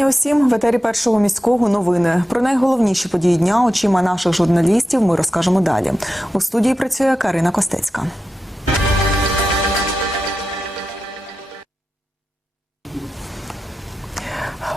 Вітання усім в етері першого міського новини. Про найголовніші події дня очима наших журналістів ми розкажемо далі. У студії працює Карина Костецька.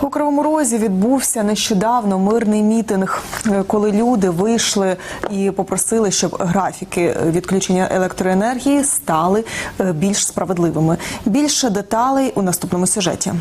У Кривому Розі відбувся нещодавно мирний мітинг, е, коли люди вийшли і попросили, щоб графіки відключення електроенергії стали е, більш справедливими. Більше деталей у наступному сюжеті.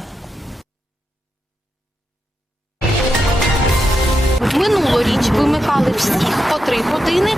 Вимикали по три години,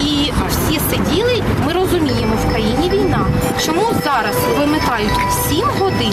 і всі сиділи. Ми розуміємо, в країні війна. Чому зараз вимикають 7 годин,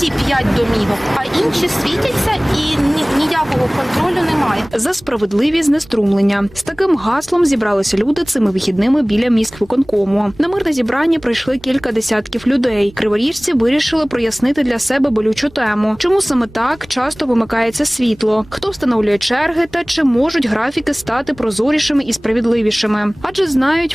ті 5 домівок, а інші світяться і ні- ніякого контролю немає. За справедливі знеструмлення з таким гаслом зібралися люди цими вихідними біля міськвиконкому. На мирне зібрання прийшли кілька десятків людей. Криворіжці вирішили прояснити для себе болючу тему, чому саме так часто вимикається світло, хто встановлює черги та чи можуть графіки стати прозорішими і справедливішими. Адже знають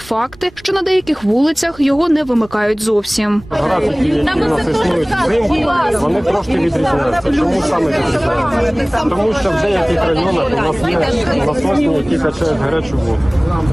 факти, що на деяких вулицях його не вимикають зовсім. графіки, які в нас існують взимку, вони трошки відрізняються. Чому саме відрізняються? Тому що в деяких районах у нас є насосні, які качають гарячу воду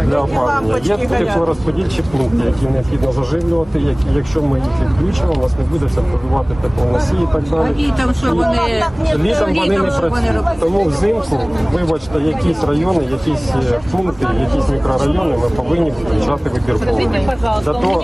для опалення. Є теплорозподільчі пункти, які необхідно заживлювати. які, якщо ми їх відключимо, у нас не буде продувати теплоносії і так далі. Літом, що вони Літом вони не працюють. Тому взимку, вибачте, якісь райони, якісь е, пункти, якісь мікрорайони ми повинні включати вибірково. Того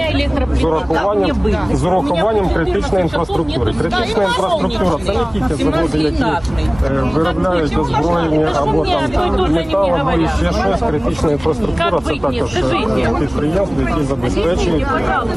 з урахуванням з урахуванням критичної інфраструктури. Критична інфраструктура це не тільки заводи, які е, виробляють озброєння або там метал, або ще щось. Критична інфраструктура це також е, підприємства, які забезпечують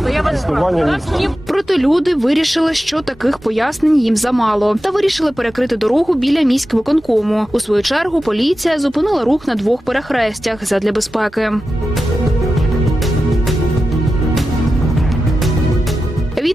е, існування міста. Проте люди вирішили, що таких пояснень їм замало, та вирішили перекрити дорогу біля міськвиконкому. У свою чергу поліція зупинила рух на двох перехрестях задля безпеки.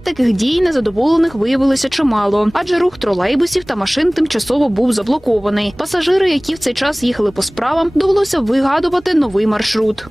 Таких дій незадоволених виявилося чимало, адже рух тролейбусів та машин тимчасово був заблокований. Пасажири, які в цей час їхали по справам, довелося вигадувати новий маршрут.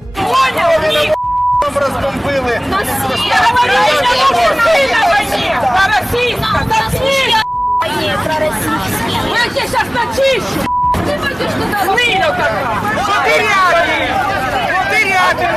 Я тебе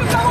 сейчас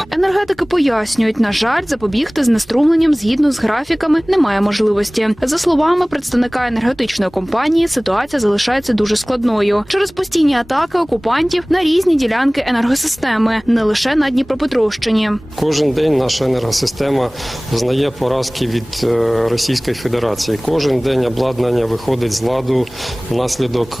Енергетики пояснюють, на жаль, запобігти знеструмленням згідно з графіками немає можливості. За словами представника енергетичної компанії, ситуація залишається дуже складною через постійні атаки окупантів на різні ділянки енергосистеми, не лише на Дніпропетровщині. Кожен день наша енергосистема зазнає поразки від е, Російської Федерації. Кожен день обладнання виходить з ладу внаслідок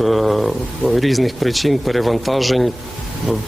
е, різних причин перевантажень.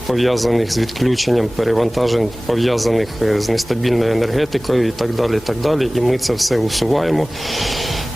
Пов'язаних з відключенням перевантажень, пов'язаних е, з нестабільною енергетикою і так далі. І так далі. І ми це все усуваємо.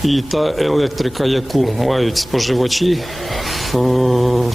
І та електрика, яку мають споживачі,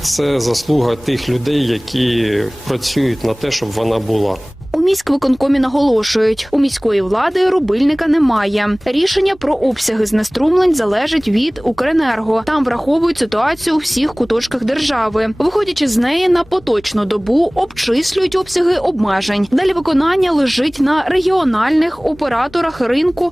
це заслуга тих людей, які працюють на те, щоб вона була. У міськвиконкомі наголошують, у міської влади рубильника немає. Рішення про обсяги знеструмлень залежить від Укренерго. Там враховують ситуацію у всіх куточках держави. Виходячи з неї на поточну добу, обчислюють обсяги обмежень. Далі виконання лежить на регіональних операторах ринку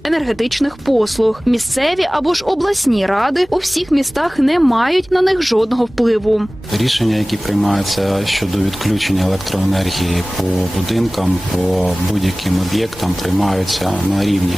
енергетичних послуг. Місцеві або ж обласні ради у всіх містах не мають на них жодного впливу. Рішення, які приймаються щодо відключення електроенергії по будинкам, по будь-яким об'єктам, приймаються на рівні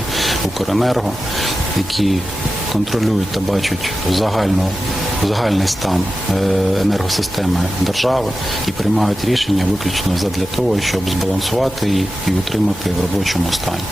Укренерго, які контролюють та бачать загальну, загальний стан е, енергосистеми держави і приймають рішення виключно задля того, щоб збалансувати її і утримати в робочому стані.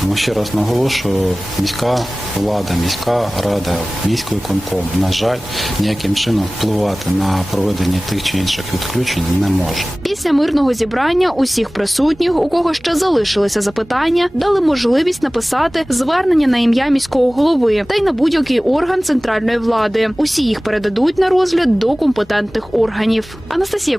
Тому ще раз наголошую, міська влада, міська рада, міський конком, на жаль, ніяким чином впливати на проведення тих чи інших відключень не може. Після мирного зібрання усіх присутніх, у кого ще залишилися запитання, дали можливість написати звернення на ім'я міського голови та й на будь-який орган центральної влади. Усі їх передадуть на розгляд до компетентних органів. Анастасія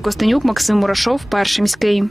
Костенюк, Максим Мурашов, перший міський.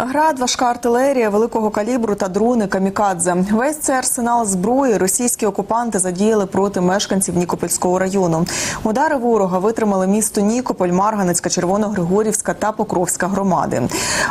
Град, важка артилерія великого калібру та дрони камікадзе. Весь цей арсенал зброї російські окупанти задіяли проти мешканців Нікопольського району. Удари ворога витримали місто Нікополь, Марганецька, Червоногригорівська та Покровська громади.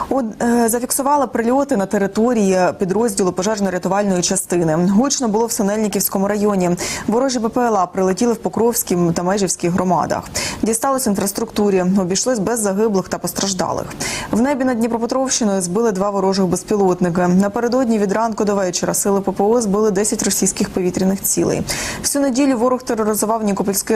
От, е, зафіксували прильоти на території підрозділу пожежно-рятувальної частини. Гучно було в Синельниківському районі. Ворожі БПЛА прилетіли в Покровській та Межівській громадах. Дісталось інфраструктурі, обійшлось без загиблих та постраждалих. В небі над Дніпропетровщиною збили два ворожих безпілотники. Напередодні від ранку до вечора сили ППО збили 10 російських повітряних цілей. Всю неділю ворог тероризував Нікопольський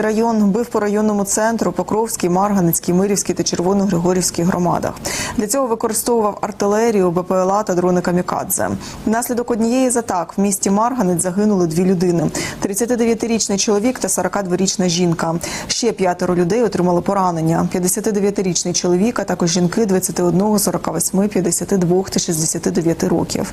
район, бив по районному центру, Покровський, Марганецький, Мирівський та Червоногригорівський громадах. Для цього використовував артилерію, БПЛА та дрони камікадзе. Внаслідок однієї з атак в місті Марганець загинули дві людини: 39-річний чоловік та 42-річна жінка. Ще п'ятеро людей отримали поранення. 59-річний чоловік, а також жінки 21, 48, 52 та 69 років.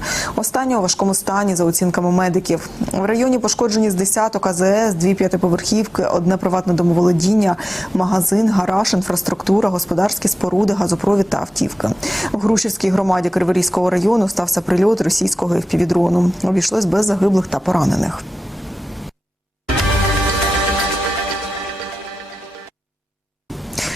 Останні у важкому стані за оцінками медиків. В районі пошкоджені з десяток АЗС, дві п'ятиповерхівки, одне приватне домоволодіння, магазин, гараж, інфраструктура, господарські споруди, газопровід та автівки. В Грушівській громаді Криворізького району стався прильот російського FPV-дрону. Обійшлось без загиблих та поранених.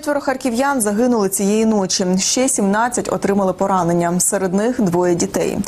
Четверо харків'ян загинули цієї ночі. Ще 17 отримали поранення. Серед них двоє дітей.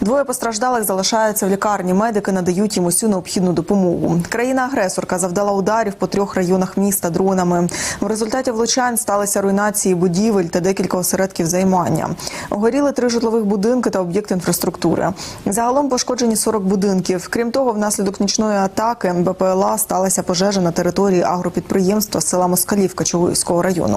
Двоє постраждалих залишаються в лікарні. Медики надають їм усю необхідну допомогу. Країна-агресорка завдала ударів по трьох районах міста дронами. В результаті влучань сталися руйнації будівель та декілька осередків займання. Горіли три житлових будинки та об'єкти інфраструктури. Загалом пошкоджені 40 будинків. Крім того, внаслідок нічної атаки БПЛА сталася пожежа на території агропідприємства села Москалівка Чугуївського району.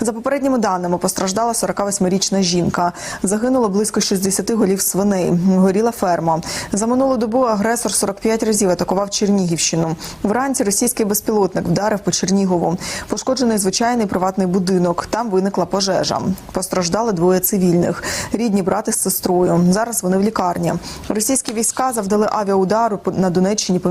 За попередніми даними постраждала 48-річна жінка. Загинуло близько 60 голів свиней. Горіла ферма. За минулу добу агресор 45 разів атакував Чернігівщину. Вранці російський безпілотник вдарив по Чернігову. Пошкоджений звичайний приватний будинок. Там виникла пожежа. Постраждали двоє цивільних. Рідні брати з сестрою. Зараз вони в лікарні. Російські війська завдали авіаудару на Донеччині по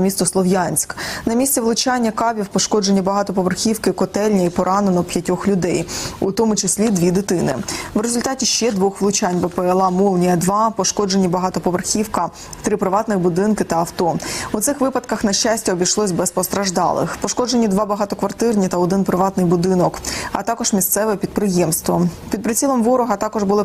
місту Слов'янськ. На місці влучання кабів пошкоджені багатоповерхівки, котельні і поранено п'ятьох людей, у тому числі дві дитини. В результаті ще двох влучань БПЛА Молнія 2 пошкоджені багатоповерхівка, три приватних будинки та авто. У цих випадках, на щастя, обійшлось без постраждалих. Пошкоджені два багатоквартирні та один приватний будинок, а також місцеве підприємство. Під прицілом ворога також були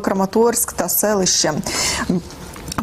Краматорськ та селище.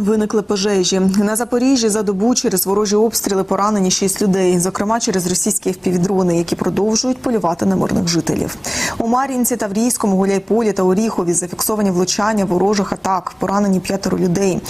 Виникли пожежі на Запоріжжі за добу через ворожі обстріли поранені шість людей, зокрема через російські впівдрони, які продовжують полювати на мирних жителів. У Мар'їнці, Таврійському, Гуляйполі та Оріхові зафіксовані влучання ворожих атак. Поранені п'ятеро людей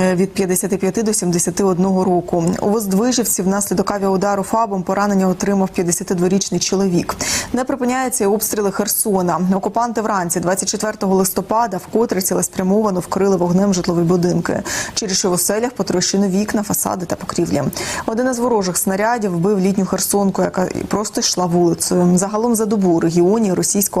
від 55 до 71 року. У Воздвижівці внаслідок авіаудару ФАБом поранення отримав 52-річний чоловік. Не припиняються обстріли Херсона. Окупанти вранці, 24 листопада, вкотре цілеспрямовано вкрили вогнем житлові будинки. Через що в оселях потрощені вікна, фасади та покрівлі. Один із ворожих снарядів вбив літню херсонку, яка просто йшла вулицею. Загалом за добу у регіоні російську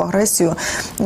агресію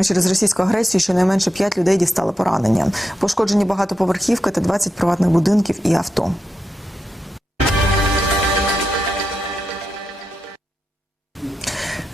через російську агресію щонайменше 5 людей дістали поранення. Пошкоджені багатоповерхівки та 20 приватних будинків і авто.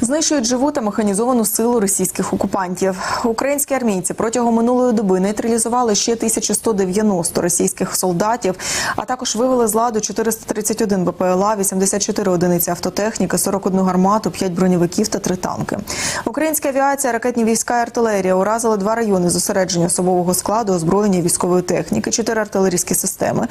Знищують живу та механізовану силу російських окупантів. Українські армійці протягом минулої доби нейтралізували ще 1190 російських солдатів, а також вивели з ладу 431 БПЛА, 84 одиниці автотехніки, 41 гармату, 5 броньовиків та 3 танки. Українська авіація, ракетні війська і артилерія уразили два райони зосередження особового складу, озброєння військової техніки, чотири артилерійські системи,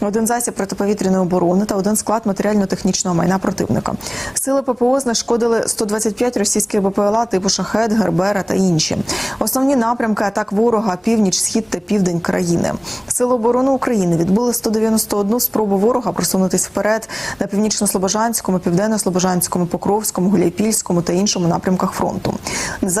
один засіб протиповітряної оборони та один склад матеріально-технічного майна противника. Сили ППО знешкодили 125 російських БПЛА типу Шахет, Гербера та інші. Основні напрямки атак ворога північ, схід та південь країни. Сили оборони України відбили 191 спробу ворога просунутись вперед на північно-слобожанському, південно-слобожанському, Покровському, Гуляйпільському та іншому напрямках фронту. За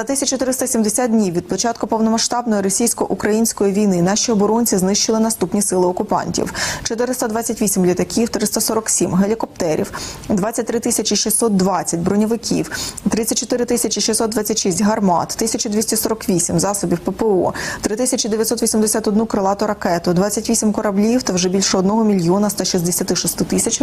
1370 днів від початку повномасштабної російсько-української війни наші оборонці знищили наступні сили окупантів: 428 літаків, 347 гелікоптерів, 23 620 броньовиків, 34 626 гармат, 1248 засобів ППО, 3981 крилату ракету, 28 кораблів та вже більше 1 мільйона 166 тисяч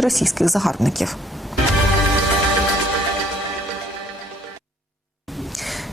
російських загарбників.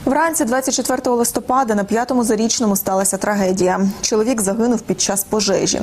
Вранці 24 листопада на п'ятому зарічному сталася трагедія. Чоловік загинув під час пожежі.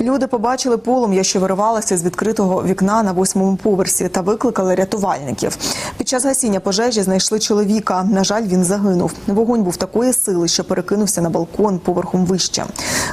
Люди побачили полум'я, що виривалося з відкритого вікна на восьмому поверсі, та викликали рятувальників. Під час гасіння пожежі знайшли чоловіка. На жаль, він загинув. Вогонь був такої сили, що перекинувся на балкон поверхом вище.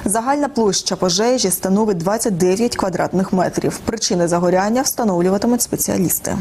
Загальна площа пожежі становить 29 квадратних метрів. Причини загоряння встановлюватимуть спеціалісти.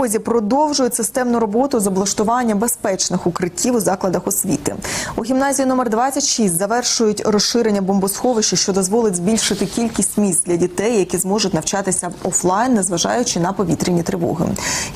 У Кривому Розі продовжують системну роботу з облаштування безпечних укриттів у закладах освіти. У гімназії номер 26 завершують розширення бомбосховища, що дозволить збільшити кількість місць для дітей, які зможуть навчатися офлайн, незважаючи на повітряні тривоги.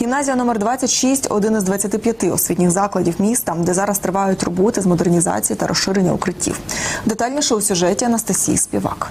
Гімназія номер 26 – один із 25 освітніх закладів міста, де зараз тривають роботи з модернізації та розширення укриттів. Детальніше у сюжеті Анастасії Співак.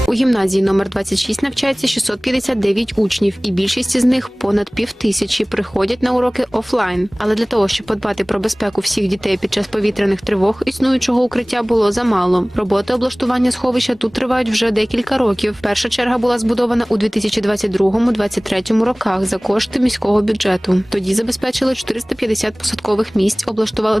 У гімназії номер 26 навчається 659 учнів, і більшість із них понад півтисячі приходять на уроки офлайн. Але для того, щоб подбати про безпеку всіх дітей під час повітряних тривог, існуючого укриття було замало. Роботи облаштування сховища тут тривають вже декілька років. Перша черга була збудована у 2022-2023 роках за кошти міського бюджету. Тоді забезпечили 450 посадкових місць, облаштували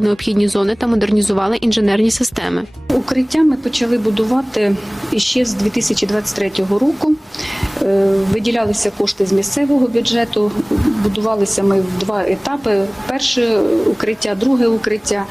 необхідні зони та модернізували інженерні системи. Укриття ми почали будувати ще з 2023 року. Е, Виділялися кошти з місцевого бюджету. Будувалися ми в два етапи: перше укриття, друге укриття.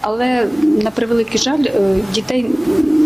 Але на превеликий жаль, е, дітей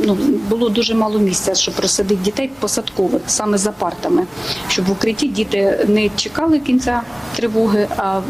ну, було дуже мало місця, щоб розсадити дітей посадкових саме за партами, щоб в укритті діти не чекали кінця тривоги, а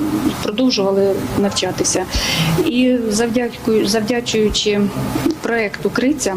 продовжували навчатися. І завдячуючи проекту Криця,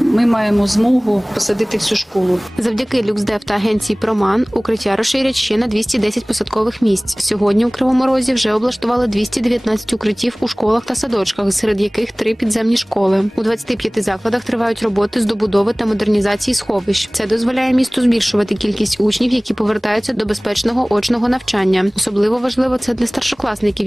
ми маємо змогу посадити всю школу. Завдяки Люксдев та агенції Проман укриття розширять ще на 210 посадкових місць. Сьогодні у Кривому Розі вже облаштували 219 укриттів у школах та садочках, серед яких три підземні школи. У 25 закладах тривають роботи з добудови та модернізації сховищ. Це дозволяє місту збільшувати кількість учнів, які повертаються до безпечного очного навчання. Особливо важливо це для старшокласників,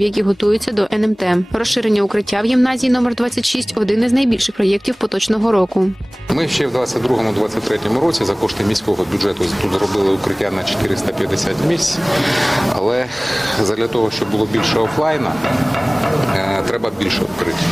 які готуються до НМТ. Розширення укриття в гімназії номер 26 – один із найбільших проєктів поточного року. Ми ще в 22-23 році за кошти міського бюджету тут зробили укриття на 450 місць, але для того, щоб було більше офлайна, е, треба більше укриття.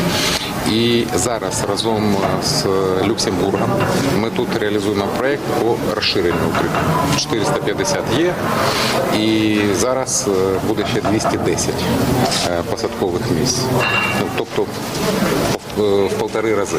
І зараз разом з Люксембургом ми тут реалізуємо проєкт по розширенню укриття. 450 є, і зараз е, буде ще 210 е, посадкових місць. Тобто в- полтори рази.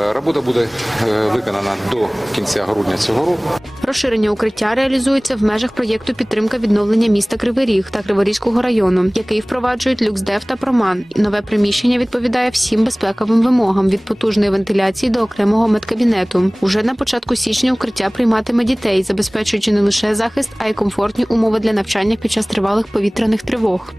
Е, Робота буде е, виконана до кінця грудня цього року. Розширення укриття реалізується в межах проєкту підтримка відновлення міста Кривий Ріг та Криворізького району, який впроваджують Люксдев та Проман. Нове приміщення відповідає всім безпековим вимогам від потужної вентиляції до окремого медкабінету. Уже на початку січня укриття прийматиме дітей, забезпечуючи не лише захист, а й комфортні умови для навчання під час тривалих повітряних тривог.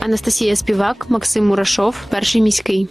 Анастасія Співак, Максим Мурашов, перший міський.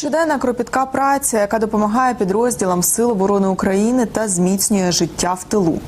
Щоденна кропітка праця, яка допомагає підрозділам Сил оборони України та зміцнює життя в тилу.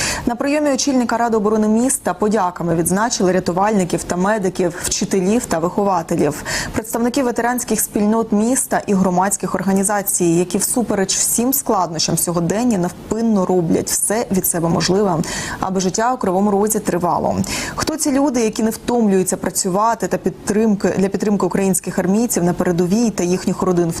На прийомі очільника Ради оборони міста подяками відзначили рятувальників та медиків, вчителів та вихователів, представників ветеранських спільнот міста і громадських організацій, які всупереч всім складнощам сьогодення навпинно роблять все від себе можливе, аби життя у кривому розі тривало. Хто ці люди, які не втомлюються працювати та підтримки для підтримки українських армійців на передовій та їхніх родин в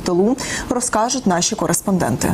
тилу, розкажуть наші кореспонденти.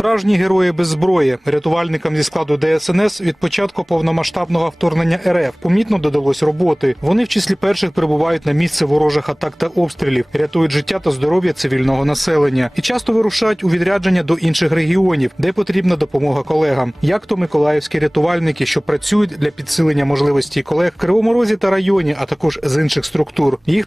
Справжні герої без зброї рятувальникам зі складу ДСНС від початку повномасштабного вторгнення РФ помітно додалось роботи. Вони в числі перших прибувають на місце ворожих атак та обстрілів, рятують життя та здоров'я цивільного населення і часто вирушають у відрядження до інших регіонів, де потрібна допомога колегам, як то миколаївські рятувальники, що працюють для підсилення можливості колег в Кривому Розі та районі, а також з інших структур. Їх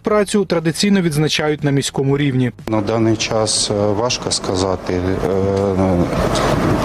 працю традиційно відзначають на міському рівні. На даний час е, важко сказати, е,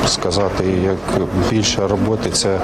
сказати, як більше роботи, це е,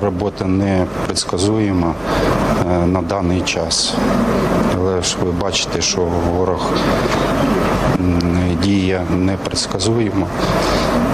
робота непредсказуєма е, на даний час. але ж ви бачите, що ворог діє непредсказуємо.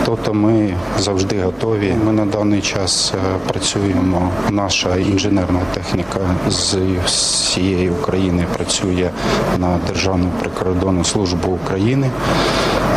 Тобто ми завжди готові. Ми на даний час е, працюємо. Наша інженерна техніка з всієї України працює на Державну прикордонну службу України.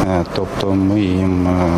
Е, Тобто ми їм е,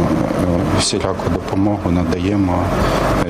всіляку допомогу надаємо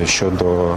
е, щодо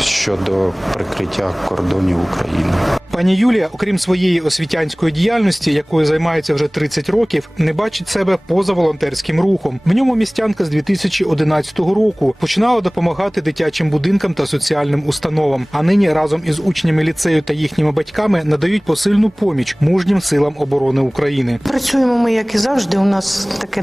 щодо прикриття кордонів України. Пані Юлія, окрім своєї освітянської діяльності, якою займається вже 30 років, не бачить себе поза волонтерським рухом. В ньому містянка з 2011 року починала допомагати дитячим будинкам та соціальним установам. А нині разом із учнями ліцею та їхніми батьками надають посильну поміч мужнім силам оборони України. Працюємо ми, як і завжди. У нас таке,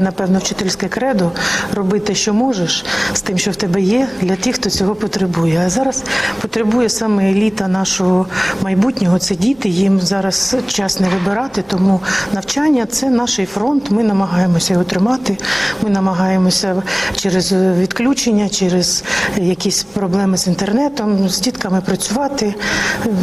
напевно, вчительське кредо робити, що можеш, з тим, що в тебе є, для тих, хто цього потребує. А зараз потребує саме еліта нашого майбутнього. Це діти. Їм зараз час не вибирати, тому навчання це наш фронт. Ми намагаємося його тримати. Ми намагаємося через відключення, через якісь проблеми з інтернетом, з дітками працювати.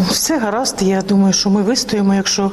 Все гаразд. Я думаю, що ми вистоїмо. Якщо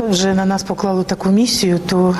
вже на нас поклали таку місію, то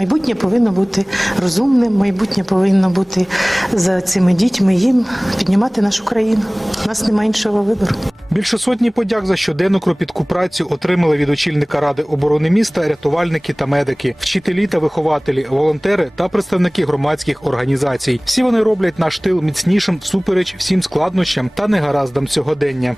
майбутнє повинно бути розумним, майбутнє повинно бути за цими дітьми їм піднімати нашу країну. У нас немає іншого вибору. Більше сотні подяк за щоденну кропітку працю отримали від очільника ради оборони міста рятувальники та медики, вчителі та вихователі, волонтери та представники громадських організацій. Всі вони роблять наш тил міцнішим всупереч всім складнощам та негараздам сьогодення.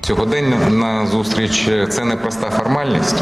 Сьогодення зустріч це не проста формальність.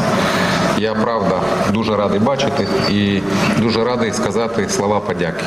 Я правда дуже радий бачити і дуже радий сказати слова подяки.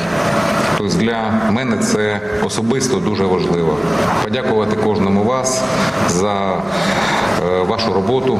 Тобто для мене це особисто дуже важливо. Подякувати кожному вас за е, вашу роботу,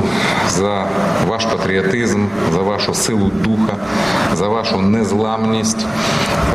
за ваш патріотизм, за вашу силу духа, за вашу незламність,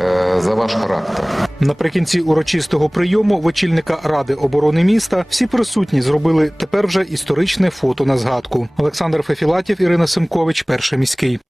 е, за ваш характер. Наприкінці урочистого прийому в очільника ради оборони міста всі присутні зробили тепер вже історичне фото на згадку. Олександр Фефілатів, Ірина Семкович, перший міський.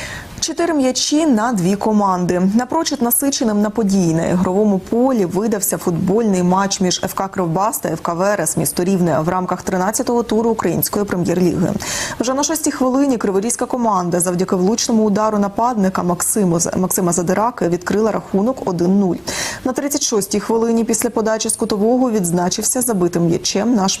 Чотири м'ячі на дві команди. Напрочуд насиченим на події на ігровому полі видався футбольний матч між ФК Кривбас та ФК Верес місто Рівне в рамках 13-го туру української прем'єр-ліги. Вже на шостій хвилині криворізька команда завдяки влучному удару нападника Максиму Максима Задираки відкрила рахунок 1-0. На 36-й хвилині після подачі з кутового відзначився забитим м'ячем наш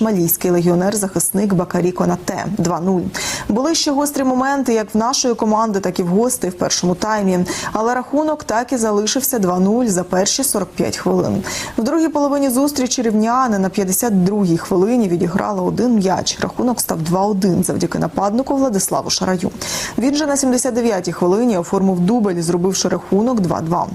малійський легіонер-захисник Бакарі Конате 2-0. Були ще гострі моменти, як в нашої команди, так і в гостей в першому таймі. Але рахунок так і залишився 2-0 за перші 45 хвилин. В другій половині зустрічі рівняни на 52-й хвилині відіграли один м'яч. Рахунок став 2-1 завдяки нападнику Владиславу Шараю. Він же на 79-й хвилині оформив дубль, зробивши рахунок 2-2.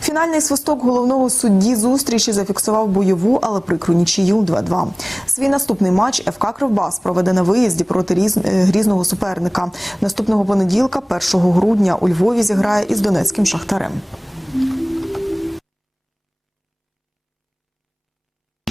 Фінальний свисток головного судді зустрічі зафіксував бойову, але прикру нічию 2-2. Свій наступний матч ФК Кривбас проведе на виїзді проти різ- е, грізного суперника. Наступного понеділка, 1 грудня, у Львові зіграє із Донецьким шахтарем.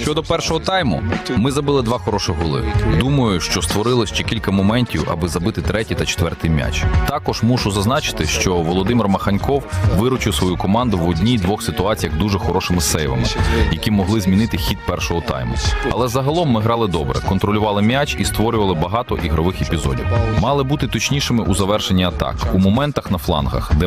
Щодо першого тайму, ми забили два хороші голи. Думаю, що створили ще кілька моментів, аби забити третій та четвертий м'яч. Також мушу зазначити, що Володимир Маханьков виручив свою команду в одній-двох ситуаціях дуже хорошими сейвами, які могли змінити хід першого тайму. Але загалом ми грали добре, контролювали м'яч і створювали багато ігрових епізодів. Мали бути точнішими у завершенні атак, у моментах на флангах, де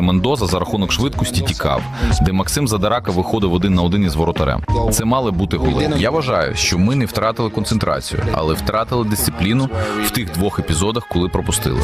Мендоза за рахунок швидкості тікав, де Максим Задарака виходив один на один із воротарем. Це мали бути голи. Я вважаю, що ми не втратили концентрацію, але втратили дисципліну в тих двох епізодах, коли пропустили.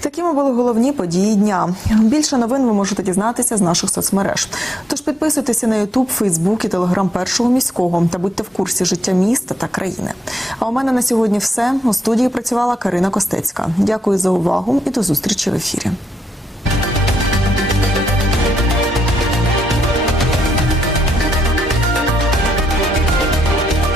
Такими були головні події дня. Більше новин ви можете дізнатися з наших соцмереж. Тож підписуйтеся на Ютуб, Фейсбук і Телеграм першого міського та будьте в курсі життя міста та країни. А у мене на сьогодні все. У студії працювала Карина Костецька. Дякую за увагу і до зустрічі в ефірі.